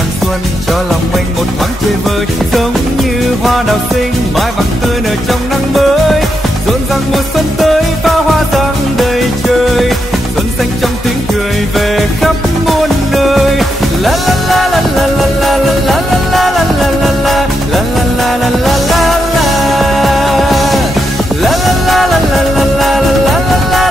nắng xuân, cho lòng mình một thoáng chơi vơi giống như hoa đào xinh mai vàng tươi nở trong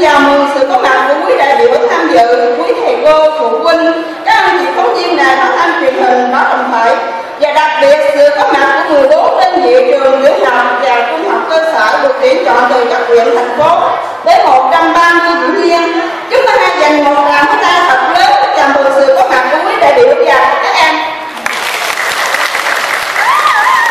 xin chào mừng sự có mặt của quý đại biểu tham dự. Quý thầy cô, phụ huynh, các anh chị phóng viên đài phát thanh truyền hình báo đồng thoại và đặc biệt sự có mặt của 14 đơn vị trường tiểu học và trung học cơ sở được tuyển chọn từ các huyện, thành phố. Với 130 diễn viên chúng ta hãy dành một tràng pháo tay thật lớn để chào mừng sự có mặt của quý đại biểu và các em.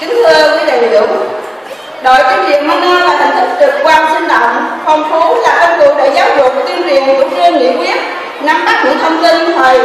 Kính thưa quý đại biểu đội tuyên truyền Mana là hình thức trực quan sinh động, phong phú là công cụ để giáo dục, tuyên truyền chủ trương nghị quyết, nắm bắt những thông tin thời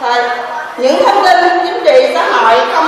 thời, những thông tin chính trị, xã hội không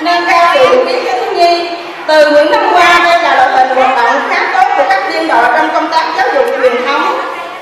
nâng cao sự hiểu biết cho thiếu nhi. Từ những năm qua, đây là loại hình hoạt động khá tốt của các liên đội trong công tác giáo dục truyền thống.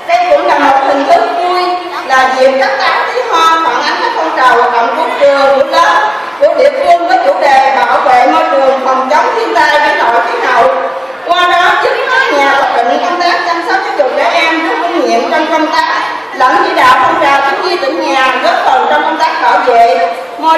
Đây cũng là một hình thức vui, là dịp các tác tí hoa phản ánh các phong trào hoạt động của trường của lớp, của địa phương với chủ đề bảo vệ môi trường phòng chống thiên tai biến đổi khí hậu qua đó giúp các nhà hoạch định công tác chăm sóc giáo dục trẻ em rút kinh nghiệm trong công tác lẫn chỉ đạo phong trào thiếu nhi tỉnh nhà góp phần trong công tác bảo vệ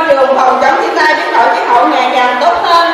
đường phòng chống thiên tai biến đổi khí hậu ngày càng tốt hơn.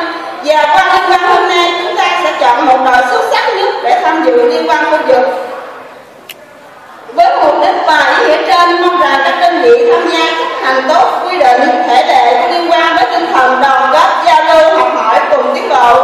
Và qua liên quan hôm nay, chúng ta sẽ chọn một đội xuất sắc nhất để tham dự liên quan khu vực. Với mục đích và ý nghĩa trên, mong rằng các đơn vị tham gia chấp hành tốt quy định, thể lệ liên quan với tinh thần đoàn kết giao lưu, học hỏi cùng tiến bộ.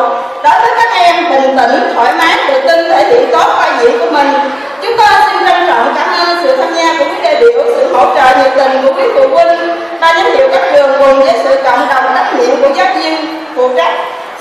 Đối với các em, bình tĩnh, thoải mái, tự tin, thể hiện tốt vai diễn của mình. Chúng tôi xin trân trọng cảm ơn sự tham gia của quý đại biểu hỗ trợ nhiệt tình của quý phụ huynh ban giám hiệu các trường cùng với sự cộng đồng trách nhiệm của giáo viên, phụ trách.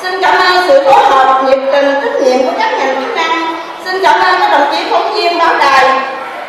Xin cảm ơn sự phối hợp nhiệt tình, trách nhiệm của các ngành chức năng. Xin cảm ơn các đồng chí phóng viên báo đài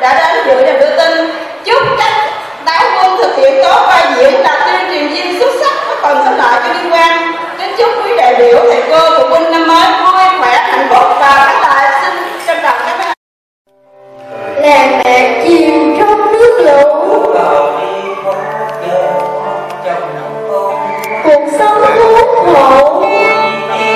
đã đến dự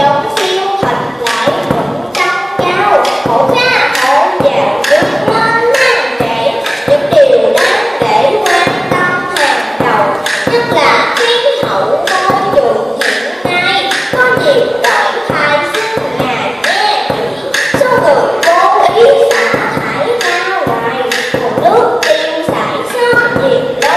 giống siêu thật lại cũng trắng cao cổ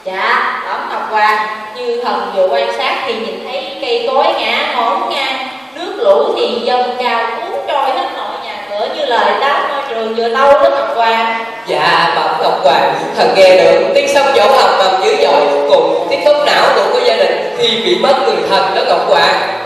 dạ đón ngọc hoàng như thần vừa quan sát thì nhìn thấy cây cối ngã ngổn ngang. Nước lũ thì dâng cao cuốn trôi hết mọi nhà cửa như lời tá ngôi trường vừa tâu đến ngọc hoàng dạ bẩm ngọc hoàng thần nghe được tiếng sông vỗ ầm ầm dữ dội cùng, tiếng khóc não của gia đình khi bị mất người thần đó ngọc hoàng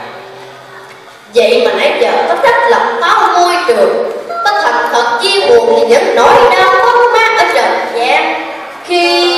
vậy mà nãy giờ có cách lọc bao môi trường. Có thật thật chia buồn vì những nỗi đau mất mát ở trần gian dạ. khi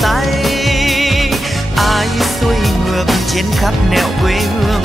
say. Ai xuôi ngược trên khắp nẻo quê hương,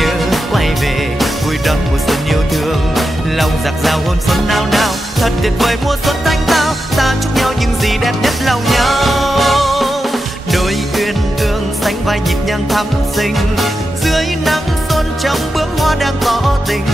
nhớ quay về vui đón mùa xuân yêu thương. Lòng giặc rào hôn xuân nao nao, thật tuyệt vời mùa xuân thanh tao. Ta chúc nhau những gì đẹp nhất lòng nhau. Đôi uyên ương sánh vai nhịp nhàng thắm xinh, dưới nắng xuân trong bướm hoa đang tỏ tình.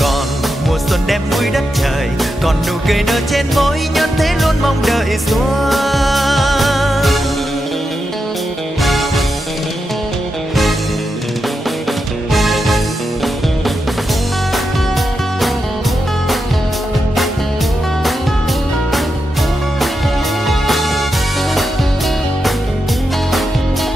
Còn mùa xuân đem vui đất trời, còn nụ cười nở trên môi nhân thế luôn mong đợi xuân.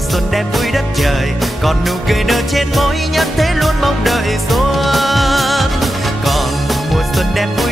mùa xuân đẹp vui đất trời, còn nụ cười nở trên môi nhân thế luôn mong đợi xuân. Còn mùa xuân đẹp vui